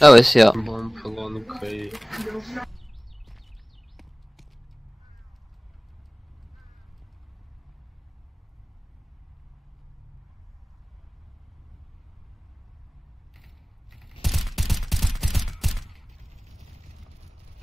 Ah ouais, c'est A. A.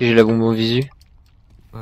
J'ai la bombe en visu. Ouais,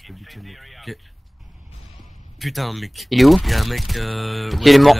je l'ai buté, mec. Ok. Putain, mec. Il est où Il y a un mec, euh... Il est mort.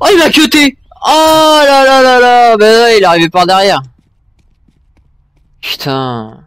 Oh, il m'a cuté Oh là là là là Bah ouais, il est arrivé par derrière. Putain.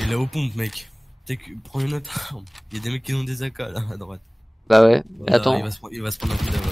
Il est au pompe, mec. T'es que... Prends une autre arme. Il y a des mecs qui ont des AK, là, à droite. Bah ouais, Voilà, attends. Il va, se... prendre- il va se prendre un coup d'avant.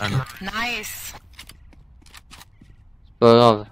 Ah non. Nice. Pas grave.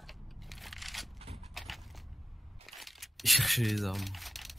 Il cherchait les armes.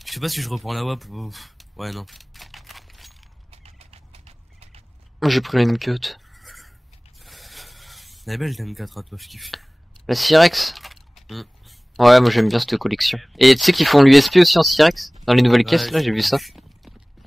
Je sais pas si je reprends la WAP ou... Ouais, non. Moi, J'ai pris la cut. Elle est belle, ta M4 à toi, je kiffe. La Cyrex Hmm. Ouais, moi j'aime bien cette collection. Et tu sais qu'ils font l'USP aussi en Cyrex Dans les nouvelles caisses, là, j'ai vu ça.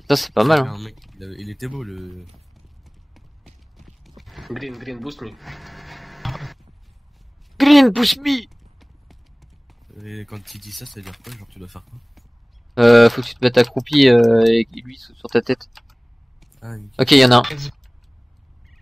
Ça, c'est pas mal. Hein. mec, il, avait- il était beau, le... Green, green, boost me. Green, push me Et quand il dit ça, ça veut dire quoi? Genre, tu dois faire quoi? Euh, faut que tu te mettes accroupi euh, et lui sur ta tête. Ah, il- Ok, il y en a un.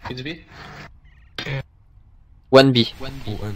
It's B. One B. Oh, ah, non.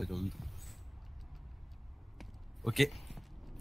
Attends. Ok. Il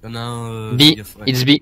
y en a un... Euh, B. ouais. It's B.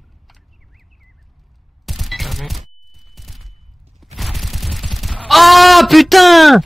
Ah putain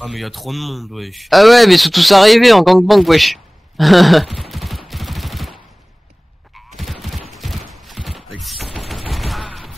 Ah, mais il y a trop de monde, wesh. Ah ouais, mais ils sont tous arrivés en gangbang, wesh.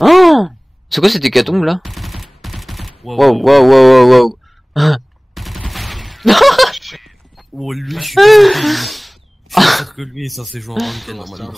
Oh C'est quoi cette hécatombe là? Wow, Wow, wow, wow, wow, wow. Oh, lui, je suis pas sûr que- lui est censé jouer en rank normalement.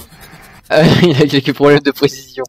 Ah, il a quelques problèmes de précision.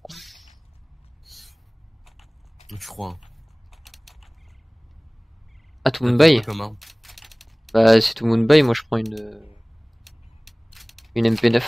Je crois. Ah, tout arme. Bah, si tout le monde baille, moi je prends une. euh, Une MP9.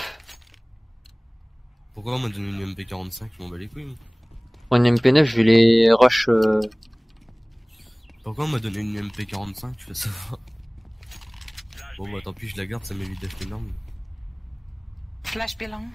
Pourquoi on m'a donné une MP45 Je m'en bats les couilles. prends une MP9, je vais les rush. euh, Pourquoi on m'a donné une MP45 Je fais ça. Bon bah tant pis, je la garde, ça m'évite d'acheter une arme. Flash belong.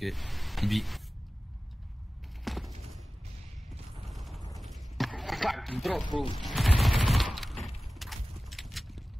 Ok. B. Fuck, bro, bro.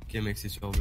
Ok mec, c'est sur B.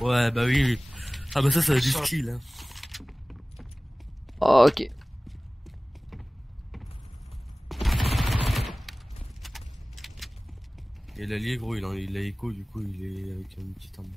Ouais, bah oui. Ah bah ça, ça a du skill. Hein. Oh, ok. Et l'allié, gros, il a, il a écho, du coup, il est avec une petite arme.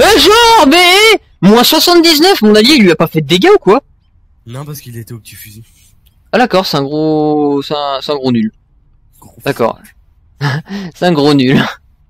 Eh, genre, mais. Moins 79, mon allié, il lui a pas fait de dégâts ou quoi? Non, parce qu'il était au petit fusil. Ah, d'accord, c'est un gros. C'est un... c'est un gros nul. D'accord. C'est un gros nul.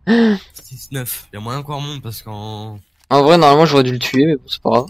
6-9. Y'a moyen qu'on remonte parce qu'en. En vrai, normalement, j'aurais dû le tuer, mais bon, c'est pas grave.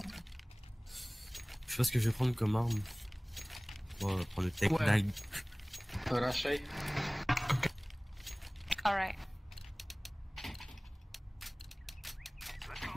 Je sais pas ce que je vais prendre comme arme. Bon, on va prendre le tech Ouais. A. Alright.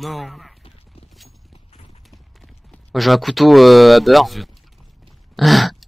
Non. Moi, j'ai un couteau euh, à beurre.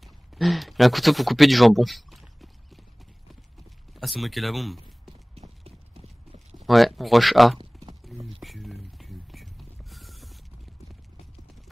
J'ai un couteau pour couper du jambon. Ah, c'est moi qui ai la bombe. Ouais, on rush A. Ok, ok, ok.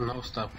No stop.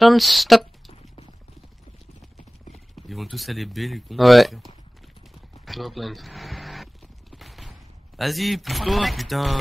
Don't stop. Ils vont tous aller B, les cons. Ouais. No. Vas-y, pousse-toi, putain.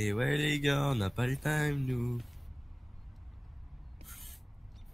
Et ouais, les gars, on n'a pas le time, nous.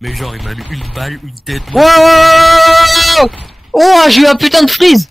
Mais genre, il m'a mis une balle, une tête. Wow Oh, j'ai eu un putain de freeze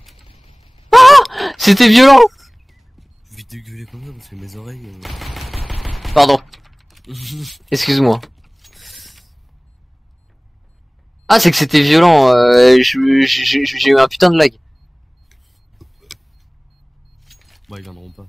Ah C'était violent Vite comme ça parce que mes oreilles. euh, Pardon, excuse-moi. Ah, c'est que c'était violent, euh, j'ai eu un putain de lag. Bah, ils viendront pas.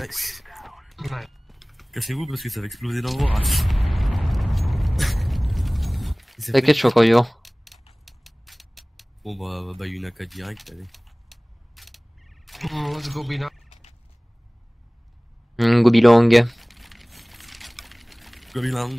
Nice. Cassez-vous parce que ça va exploser dans vos races. T'inquiète, je suis encore vivant. Bon bah, bah Yunaka direct, allez. Mm, let's go B now. Hmm, Gobilong. Gobilang.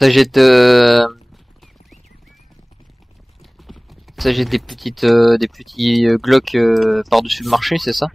Ça jette, euh... Ça jette des petites, euh, des petits euh, Glock euh, par-dessus le marché, c'est ça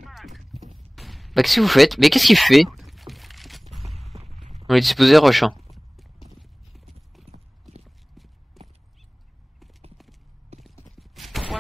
Bah qu'est-ce que vous faites Mais qu'est-ce qu'il fait On est supposé rush. Hein.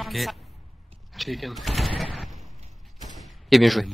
Okay. Chicken. Et bien joué.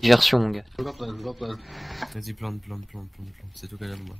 Diversion, mon gars. Vas-y, plante, plante, plante, plante, plante. C'est tout qu'à moi.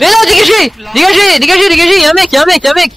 Mais non, dégagez Dégagez Dégagez, dégagez Y'a un mec, y'a un mec, y'a un mec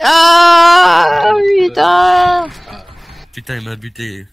Ah putain Putain, il m'a buté.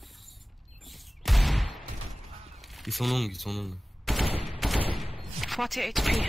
Ils sont longs, ils sont longs. 40 HP.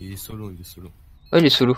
Il est solo, il est solo. Ouais, il est solo.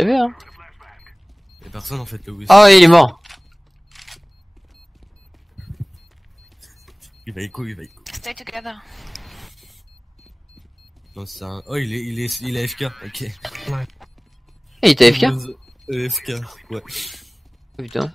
Arriver, hein. Y'a personne en fait, le Wiz. Ah ouais, il est mort. Il va écho, il va écho. Stay together. Non, c'est un. Oh, il est, il est, il est FK, ok. Eh, il était AFK Euh, FK, ouais. Oh, Putain.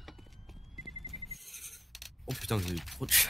Oh putain, j'ai eu trop de chat.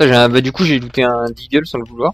Un- Bah du coup, j'ai looté un Deagle sans le vouloir.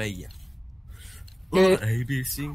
Eh. Oh, ABC.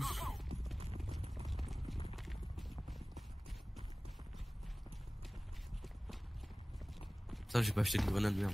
Ça, j'ai pas acheté de grenade, merde.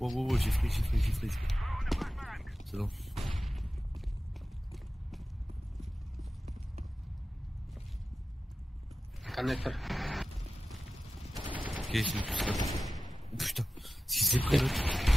Wow, wow, wow, j'ai freeze, j'ai freeze, j'ai freeze. C'est bon. Connector. Ok, c'est une pousse là. Oh putain, si c'est prêt l'autre.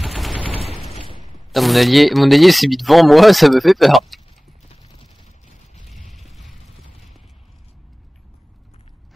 Putain, mon allié, mon allié s'est mis devant moi, ça me fait peur.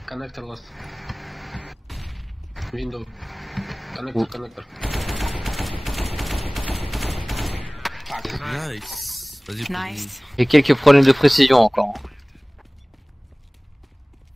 Connector last. Window. Connector, Oh. connector. Nice. Vas-y, prends- Nice. J'ai quelques problèmes de précision encore.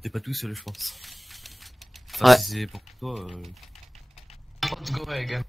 T'es pas tout seul, je pense. Enfin, Ouais. si c'est pour toi, euh... Let's go again.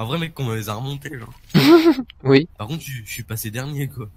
Un vrai mec qu'on les a remontés, genre. Oui. Par contre, je je suis passé dernier, quoi.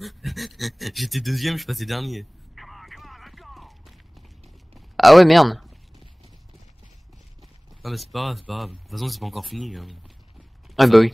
J'étais deuxième, je suis passé dernier. Ah ouais, merde. Non, mais c'est pas grave, c'est pas grave. De toute façon, c'est pas encore fini. Hein. Ah bah oui.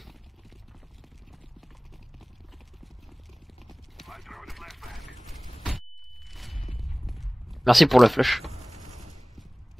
Merci pour la flash.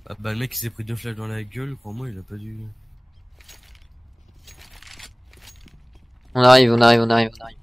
Ah, bah, le mec, il s'est pris deux flashs dans la gueule, pour moi, il a pas dû. On arrive, on arrive, on arrive, on arrive.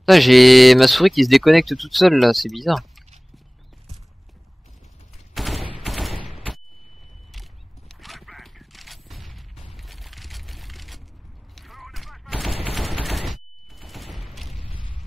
Putain, j'ai ma souris qui se déconnecte toute seule là, c'est bizarre.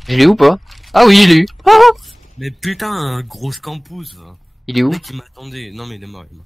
Je l'ai ou pas? Ah oui, je l'ai eu. Mais putain, un gros campus. Il est Le où mec, il m'attendait. Non, mais il est mort, il est mort.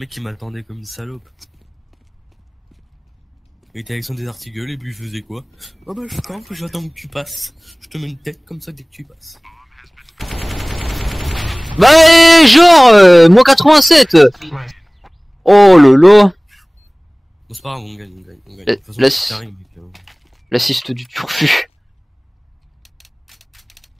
Mec, il m'attendait comme une salope. Il était avec son désartigueul et puis je faisais quoi? Oh bah je campe, j'attends que tu passes. Je te mets une tête comme ça dès que tu passes. Bah genre, euh, moins 87 Nice. Oh lolo Bon, c'est pas grave, on gagne, on gagne, on gagne. La- De toute façon, laisse- c'est carré, mec, euh. L'assiste du turfu.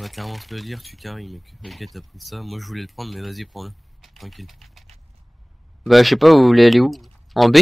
On va clairement te le dire, tu carry, mec. Ok, t'as pris ça. Moi, je voulais le prendre, mais vas-y, prends-le. Tranquille. Bah je sais pas, vous voulez aller où? En B?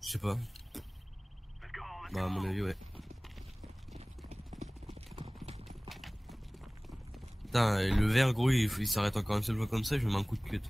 Je sais pas. Bah, à mon avis, ouais. Putain, le vert, gros, il, il s'arrête encore une seule fois comme ça, je mets un coup de cut.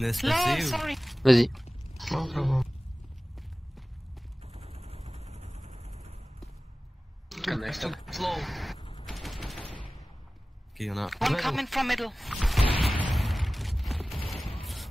Me No, passer ou... sorry. Vas-y. No problem. Connector. Slow. Ok, y'en a. One Middle. coming from middle.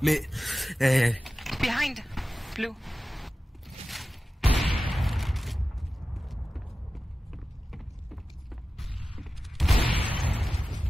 Mais... Eh... Behind. Blue.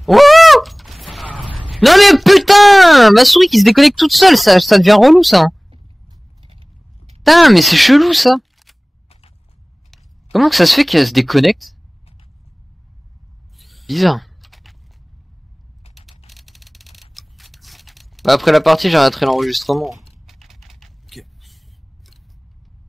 Wouh Non mais putain Ma souris qui se déconnecte toute seule, ça, ça devient relou ça. Putain, mais c'est chelou ça. Comment que ça se fait qu'elle se déconnecte? Bizarre. Bah, après la partie, j'arrêterai l'enregistrement.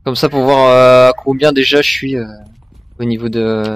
Comme ça pour voir euh, à combien déjà je suis euh, au niveau de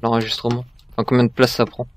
l'enregistrement. Enfin, combien de place ça prend.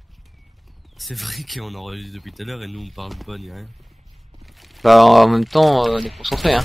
C'est vrai qu'on enregistre depuis tout à l'heure et nous on parle pas ni rien. Bah, en même temps, euh, on est concentré, hein.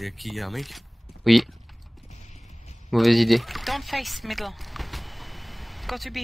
Y'a qui y'a un mec? Mauvaise idée. Don't face middle. Go to B.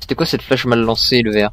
C'était quoi cette flash mal lancée, le vert?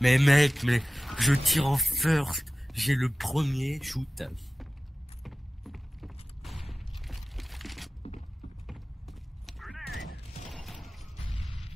Mais mec, mais je tire en first. J'ai le premier shoot.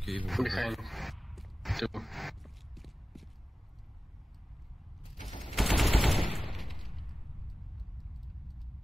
Ok, bon.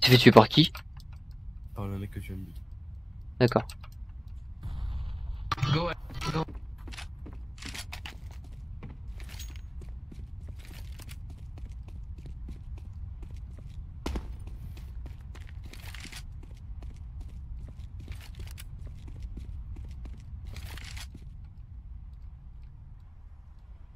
Tu fait tuer par qui? Par le mec que tu viens de dire. D'accord. Go ahead. Go.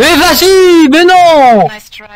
Mais vas-y Mais non Nice try.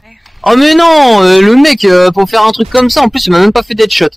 Oh mais non euh, Le mec, euh, pour faire un truc comme ça, en plus, il m'a même pas fait d'headshot.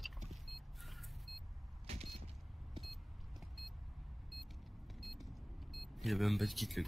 Il avait même pas de kit le.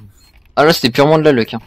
Ah là, c'était purement de la luck. Hein.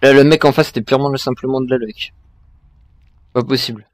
Là, le mec en face, c'était purement simplement de la luck. Pas possible.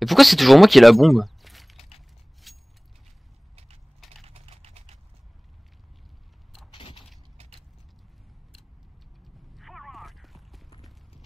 Et pourquoi c'est toujours moi qui ai la bombe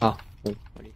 Ah, bon, allez.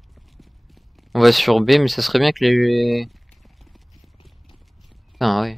On va sur B, mais ça serait bien que les... Ah ouais.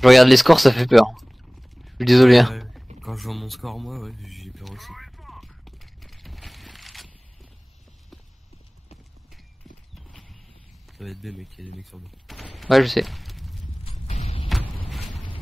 Je regarde les scores, ça fait peur. Je suis désolé. hein. Ouais, quand je vois mon score, moi, ouais, j'ai peur aussi. Ça va être B, mec, il y a des mecs sur B. Ouais, je sais.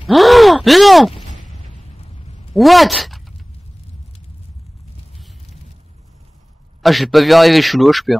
Oh Mais non What? Ah, je l'ai pas vu arriver, je suis loin, je peux.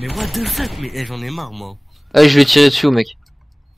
Mais what the fuck Mais eh, j'en ai marre, moi. Allez, je vais tirer dessus au mec.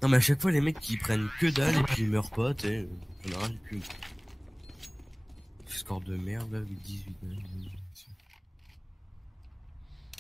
Non, mais à chaque fois, les mecs qui prennent que dalle et puis ils meurent pas, tu sais. J'en ai rien. Score de merde, là, avec 18.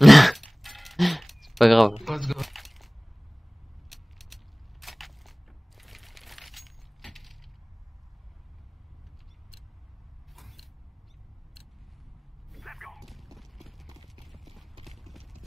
C'est pas grave. Let's go.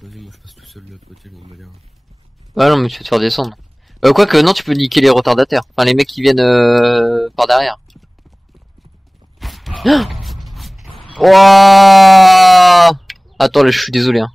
Vas-y, moi je passe tout seul de l'autre côté, on va dire. Ah non, mais tu vas te faire descendre. Euh, quoique, non, tu peux niquer les retardataires. Enfin, les mecs qui viennent euh, par derrière. Ah Ouah Attends, là, je suis désolé. Hein.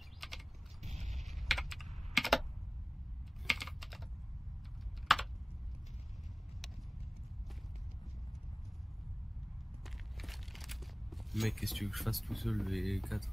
Mec, qu'est-ce que tu veux que je fasse tout seul, les 4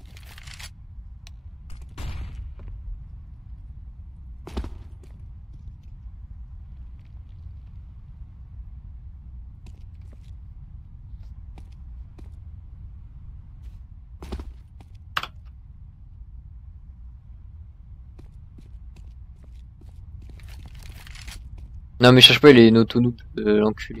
Non mais cherche pas, il est une auto noob, euh, l'enculé.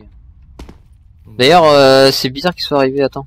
D'ailleurs, euh, c'est bizarre qu'il soit arrivé, attends.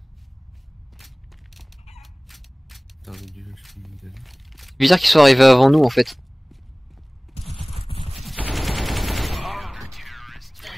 Bizarre qu'il soit arrivé avant nous en fait.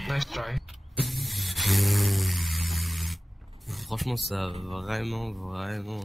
Nice try. Franchement, ça a vraiment, vraiment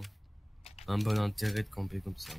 un bon intérêt de camper comme ça.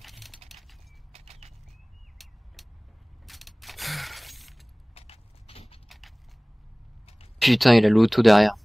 Putain, il a l'auto derrière.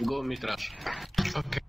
Go. Ok.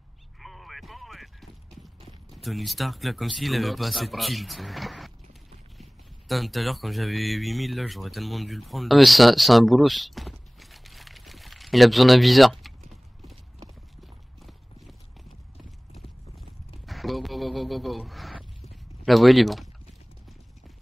Tony Stark là, comme s'il avait pas assez de kills. sais. Putain, tout à l'heure quand j'avais 8000 là, j'aurais tellement dû le prendre. Ah mais c'est un, c'est un boulos. Il a besoin d'un viseur. Go, go, go, go, go, go. La voie est libre.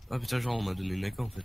Ah putain, genre on m'a donné une AK en fait.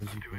Vas-y, quoi.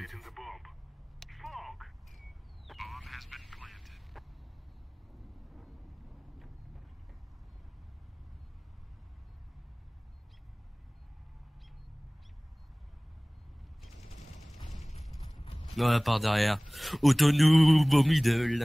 Non, là par derrière. Autonoob au middle.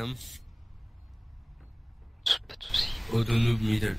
Pas de soucis. Autonoob middle.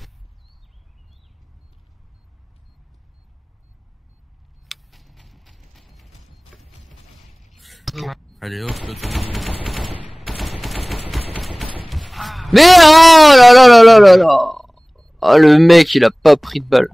Allez hop, l'autonoob. Mais oh là là là là là là Ah le mec il a pas pris de balle.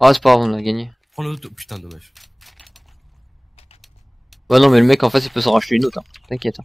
Ah c'est pas grave on a gagné. Prends l'auto. Putain, dommage. Bah non mais le mec en face il peut s'en racheter une autre. Hein. T'inquiète. hein.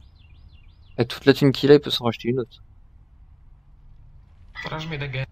Avec toute la thune qu'il a il peut s'en racheter une autre. Rush mid again.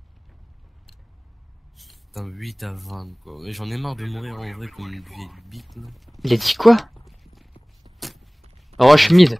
Putain, 8 à 20 quoi. Mais j'en ai marre de mourir en vrai comme une vieille bite là. Il a dit quoi? Rush mid.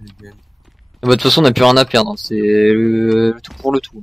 Bah de toute façon on a plus rien à perdre. hein. C'est le... le tout pour le tout.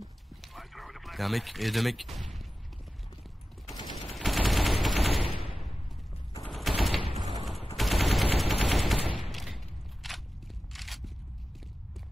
Y'a un mec et deux mecs.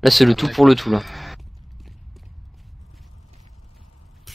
Là c'est le tout pour le tout là.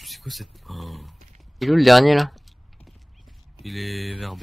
C'est quoi cette. Oh, Il est où le dernier là? Il est vers B.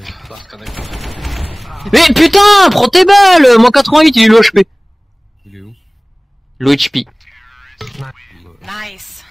Mais putain Prends tes balles Moins 88 il est low HP. Il est où? Low HP. Nice.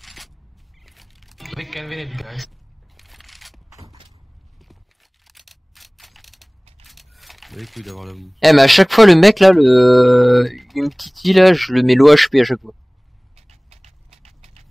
We can win it, guys. Bah écoute d'avoir la. Eh mais à chaque fois le mec là, le... Une petite île là, je le mets low HP à chaque fois.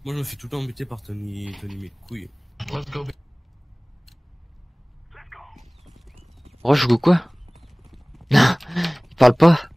Moi je me fais tout le temps buter par Tony. Tony mes couilles. Let's go. Go quoi? Non, il parle pas.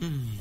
Hmm.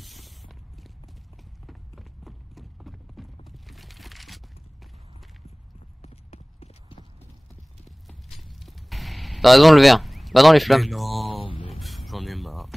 T'as raison le vert. Va dans les flammes. Mais non, mais j'en ai marre.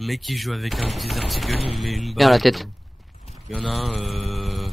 Le mec qui joue avec un petit article, il met une balle. Viens, la tête. Il y en a un, euh.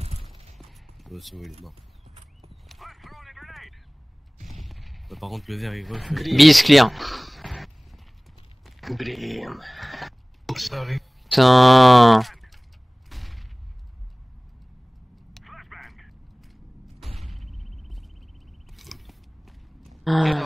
Oh, c'est il est mort. Bah, par contre, le vert il rush. Green. Bis clear. Green. Sorry. Putain. Ah.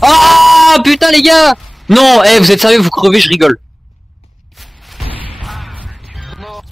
Ah putain les gars Non, eh vous êtes sérieux, vous crevez, je rigole.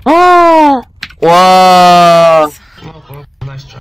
Oh Waouh No problem. Nice try.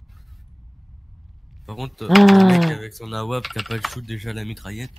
Par contre, Ah. le mec avec son AWAP qui a pas le shoot déjà la mitraillette.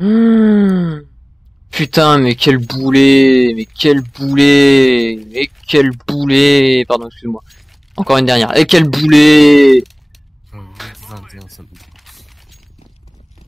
Hmm. Putain, mais quel boulet Mais quel boulet Mais quel boulet Pardon, excuse-moi. Encore une dernière. Et quel boulet Enfin, 21, ça me.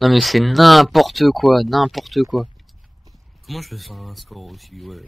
Non mais c'est n'importe quoi, n'importe quoi. Comment je fais ça un score aussi, ouais.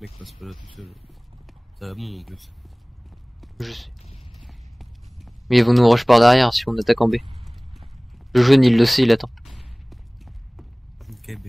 Mec passe pas là tout seul. Ça va bon en plus. Je sais. Mais ils vont nous rush par derrière si on attaque en B. Le jaune il le sait, il attend. Ok, B.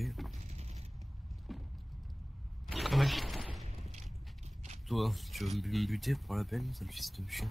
Toi, tu veux me buter pour la peine, sale fils de chien?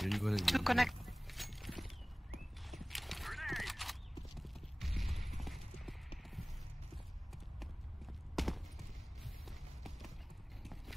J'ai une grenade.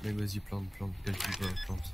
Mec, vas-y, plante, plante, quel plante.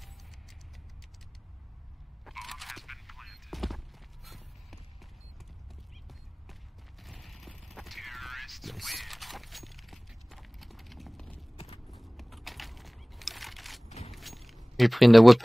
J'ai pris une WAP.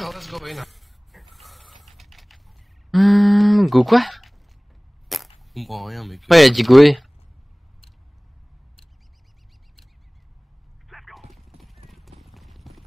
Oh, let's go in. Hmm, go quoi Je comprends rien, mec. Ouais, il a dit goé.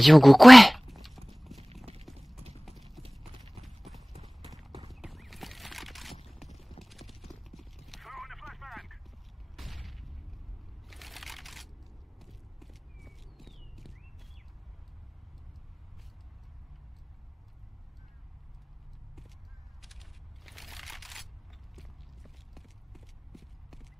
Quoi?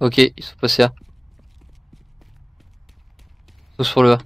Ok, ils sont passés à. Sur le A.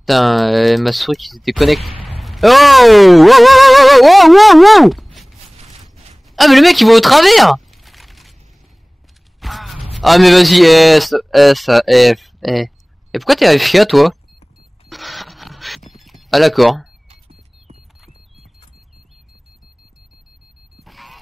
Putain, euh, ma souris qui s'était connectée. Oh Ah mais le mec il va au travers Ah mais vas-y S, S, F, E. Et pourquoi t'es FIA toi? Ah d'accord.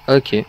Ok.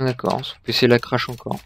D'accord, son PC la crache encore.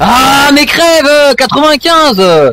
Ah mais crève euh, 95 euh.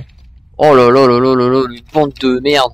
Oh là là là là là là, une bande de merde.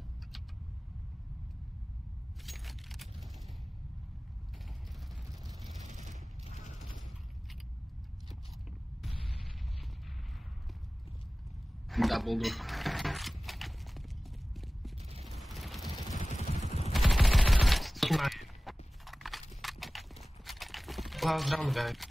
Double guy.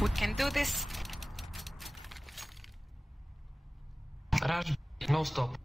We can do this. Rush, no stop.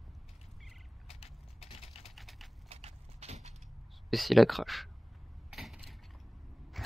PC la crache.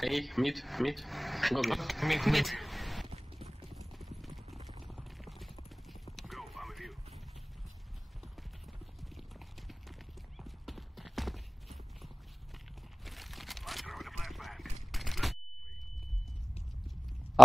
Hey, mid, mid. Go mid. Mid, Mid. mid.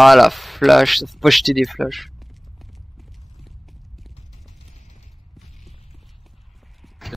Ah la flash, ça faut pas jeter des flashs.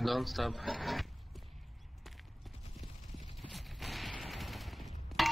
Don't stop.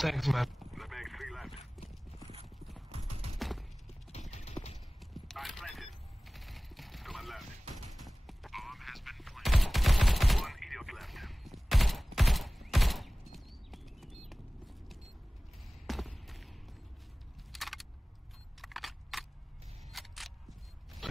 Thanks, man.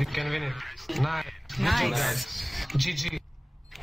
We can win it. Nice. Good job, Nice. guys. GG.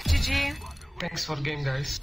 GG. Thanks for game, guys.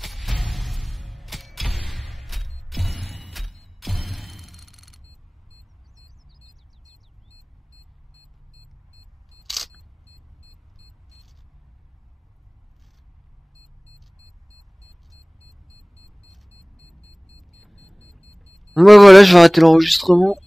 Bah voilà, je vais arrêter l'enregistrement.